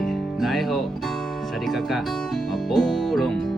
ない。ほう方さりかか。まぼうろん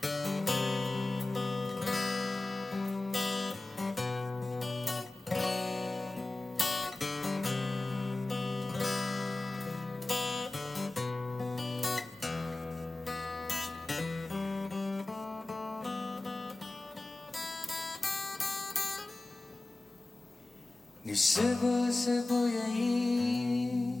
你是不是不愿意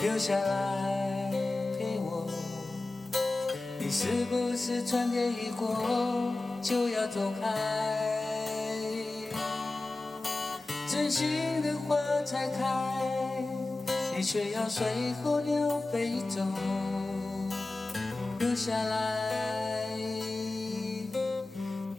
留下来陪我？你是不是春天一过就要走开？真心的花才开，你却要随候鸟飞走，留下来，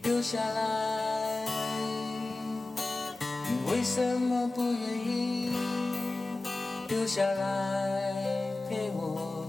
留下来。留下来陪我？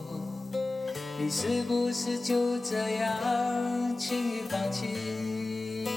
你是不是就这样轻易放弃？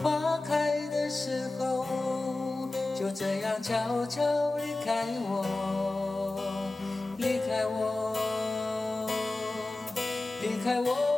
花开的时候，就这样悄悄离开我，离开我，离开我。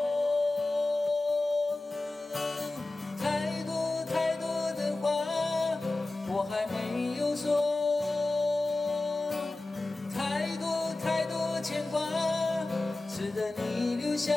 值得你留下。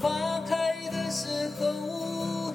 花开的时候，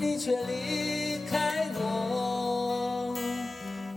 你却离开我，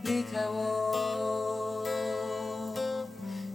离开我，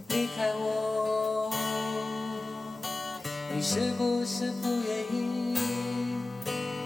离开我。你是不是不愿意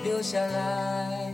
留下来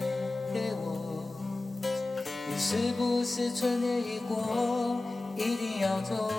陪我？你是不是春天一过一定要走？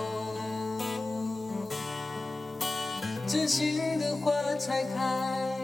真心的花才开，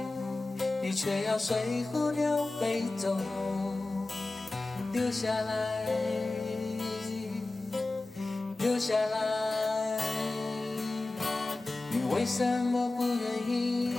你却要随候鸟飞走，留下来，留下来。你为什么不愿意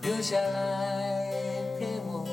留下来陪我？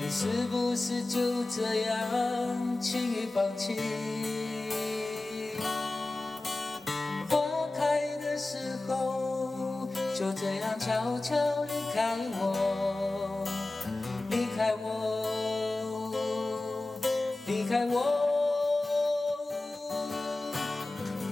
你是不是就这样轻易放弃？就这样悄悄离开我，离开我，离开我。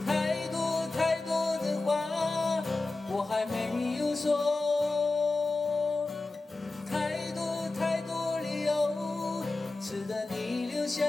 太多太多的话，我还没有说；太多太多理由，值得你留下。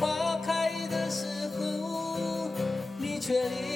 花开的时候，你却离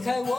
离开我。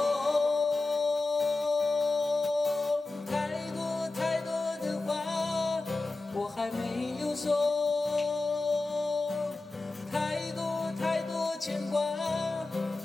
太多太多的话，我还没有说；太多太多牵挂，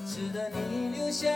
值得你留下。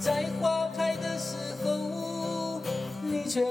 在花开的时候，你却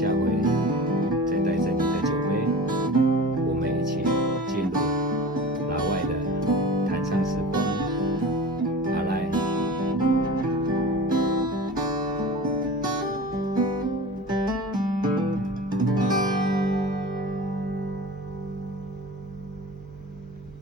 下回。